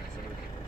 Absolutely.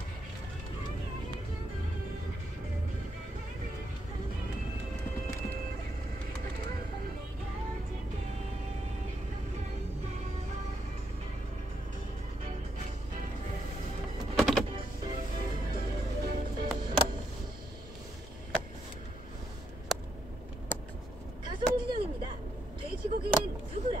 돼지고기는 누구랑?